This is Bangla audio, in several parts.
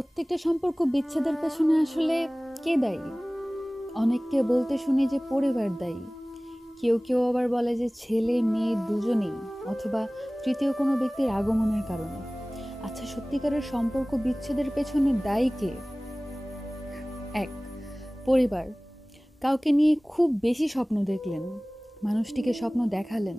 প্রত্যেকটা সম্পর্ক বিচ্ছেদের পেছনে আসলে কে দায়ী? অনেককে বলতে শুনি যে পরিবার দায়ী। কেউ কেউ আবার বলে যে ছেলে, মেয়ে দুজনেই, অথবা তৃতীয় কোনো ব্যক্তির আগমনের কারণে। আচ্ছা সত্যিকারের সম্পর্ক বিচ্ছেদের পেছনে দায়ী কে? এক, পরিবার। কাউকে নিয়ে খুব বেশি স্বপ্ন দেখলেন, মানুষটিকে স্বপ্ন দেখালেন,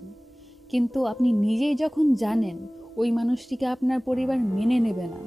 কিন্তু আপনি নিজেই যখন জানেন ওই মানুষটিকে আপনার পরিবার মেনে নেবে না।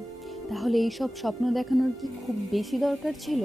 তাহলে এইসব স্বপ্ন দেখানোর কি খুব বেশি দরকার ছিল?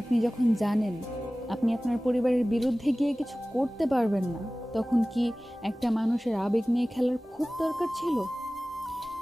আপনি যখন জানেন আপনি আপনার পরিবারের বিরুদ্ধে গিয়ে কিছু করতে পারবেন না, তখন কি একটা মানুষের আবেগ নিয়ে খেলার খুব দরকার ছিল?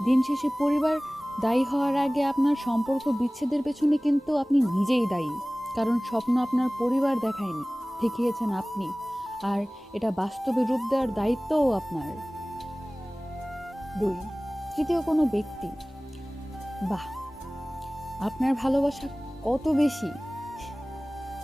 দিন শেষে পরিবার দায়ী হওয়ার আগে আপনার সম্পর্ক বিচ্ছেদের পেছনে কিন্তু আপনি নিজেই দায়ী, কারণ স্বপ্ন আপনার পরিবার দেখায়নি, দেখিয়েছেন আপনি। আর এটা বাস্তবে রূপ দেওয়ার দায়িত্বও আপনার। দুই, তৃতীয় কোনো ব্যক্তি। বাহ! আপনার ভালোবাসা কত বেশি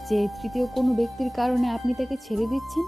যে তৃতীয় কোনো ব্যক্তির কারণে আপনি তাকে ছেড়ে দিচ্ছেন?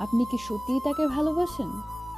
আপনি কি সত্যিই তাকে ভালোবাসেন?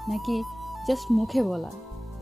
নাকি জাস্ট মুখে বলা?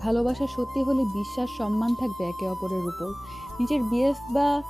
ভালোবাসা সত্যি হলে বিশ্বাস, সম্মান থাকবে একে অপরের উপর। নিজের বিএফ বা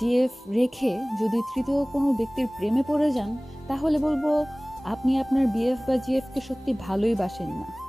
জিএফ রেখে যদি তৃতীয় কোনো ব্যক্তির প্রেমে পড়ে যান, তাহলে বলব আপনি আপনার বিএফ বা জিএফকে সত্যি ভালোই বাসেন না।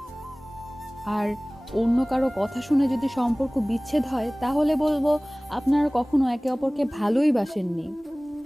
আর অন্য কারও কথা শুনে যদি সম্পর্ক বিচ্ছেদ হয়, তাহলে বলব আপনারা কখনো একে অপরকে ভালোই বাসেননি।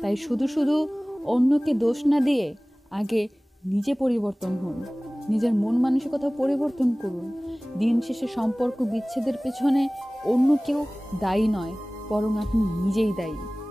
তাই শুধু শুধু অন্যকে দোষ না দিয়ে আগে নিজে পরিবর্তন হন। নিজের মন মানসিকতা পরিবর্তন করুন। দিন শেষে সম্পর্ক বিচ্ছেদের পেছনে অন্য কেউ দায়ী নয়, বরং আপনি নিজেই দায়ী।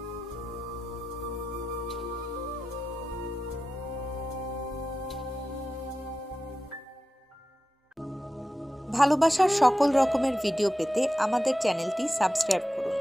ভালোবাসার সকল রকমের ভিডিও পেতে আমাদের চ্যানেলটি সাবস্ক্রাইব করুন।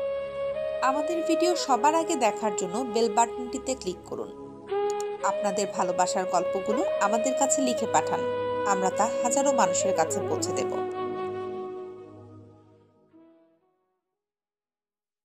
আমাদের ভিডিও সবার আগে দেখার জন্য বেল বাটনটিতে ক্লিক করুন। আপনাদের ভালোবাসার গল্পগুলো আমাদের কাছে লিখে পাঠান। আমরা তা হাজারো মানুষের কাছে পৌঁছে দেব।